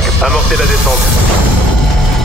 5, amorcez la descente.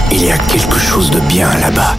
Il y a quelque chose de bien là-bas,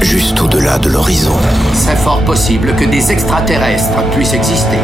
juste au-delà de l'horizon. C'est fort possible que des extraterrestres puissent exister.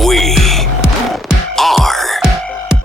We are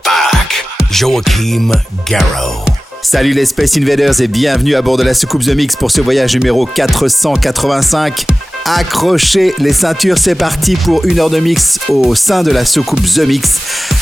back. Joachim Garrow. Salut les Space Invaders et bienvenue à bord de la soucoupe The Mix pour ce voyage numéro 485. Accrochez les ceintures, c'est parti pour une heure de mix au sein de la soucoupe The Mix.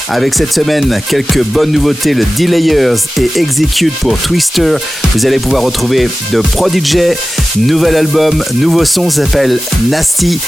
Avec cette semaine, quelques bonnes nouveautés, le Delayers et Execute pour Twister. Vous allez pouvoir retrouver de Prodigy, nouvel album, nouveau son s'appelle Nasty.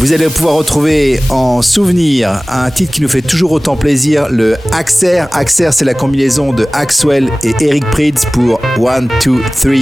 Vous allez pouvoir retrouver en souvenir un titre qui nous fait toujours autant plaisir, le Axer. Axer, c'est la combinaison de Axwell et Eric Prydz pour 1, 2, 3.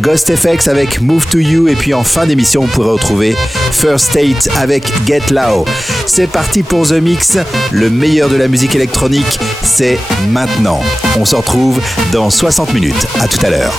Ghost FX avec Move to You. Et puis en fin d'émission, vous pourrez retrouver First State avec Get Low. C'est parti pour The Mix. Le meilleur de la musique électronique, c'est maintenant. On se retrouve dans 60 minutes. À tout à l'heure.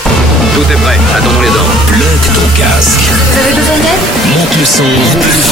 Tout est prêt, attendons les ordres. Plug ton casque. Vous avez besoin d'aide? Monte le son.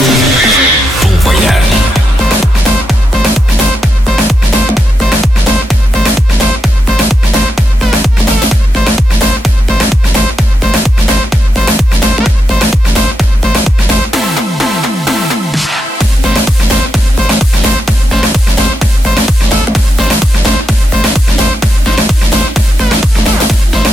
Monte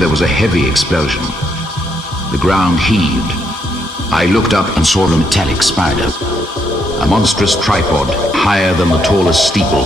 there was a heavy explosion. The ground heaved. I looked up and saw a metallic spider. A monstrous tripod, higher than the tallest steeple.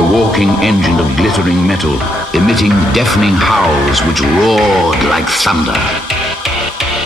A walking engine of glittering metal, emitting deafening howls which roared like thunder.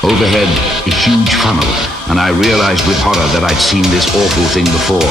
Overhead, a huge funnel, and I realized with horror that I'd seen this awful thing before.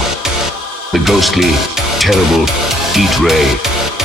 The ghostly, terrible heat ray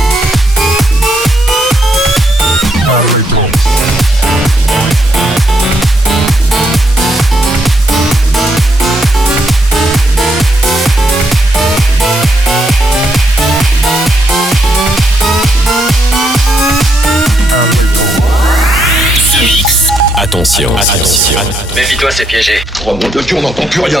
Mon dieu, on n'entend plus rien.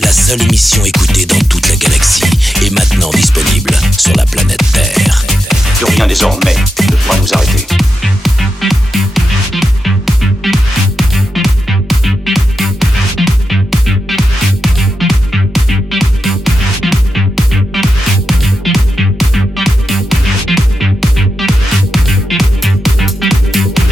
La seule émission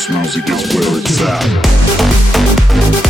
smells it, gets where it's at.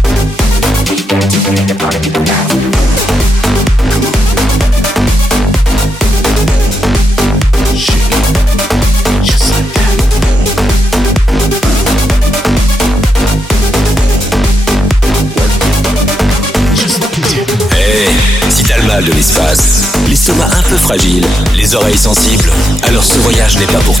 les oreilles sensibles, alors ce voyage n'est pas pour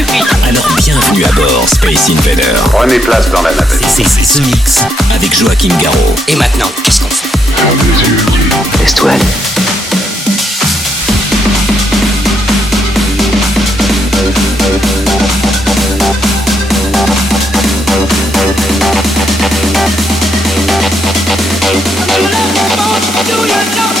Joachim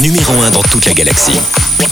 Numéro 1 dans toute la galaxie.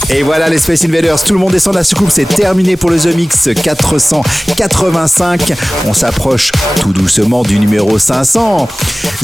Et voilà les Space Invaders, tout le monde descend de la soucoupe, c'est terminé pour le The Mix 485. On s'approche tout doucement du numéro 500.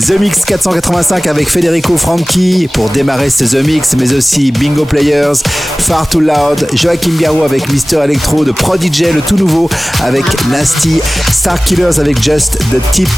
The Mix 485 avec Federico Franchi pour démarrer ce The Mix, mais aussi Bingo Players, Far Too Loud, Joachim Garou avec Mister Electro, de Prodigy, le tout nouveau avec Nasty, Star Killers avec Just the Tip,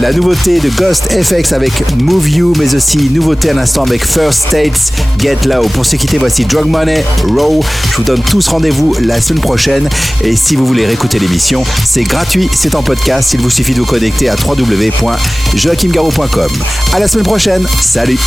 la nouveauté de Ghost FX avec Move You, mais aussi nouveauté à l'instant avec First States, Get Low. Pour se quitter, voici Drug Money, Je vous donne tous rendez-vous la semaine prochaine. Et si vous voulez réécouter l'émission, c'est gratuit, c'est en podcast. Il vous suffit de vous connecter à www.joachimgaro.com. À la semaine prochaine. Salut!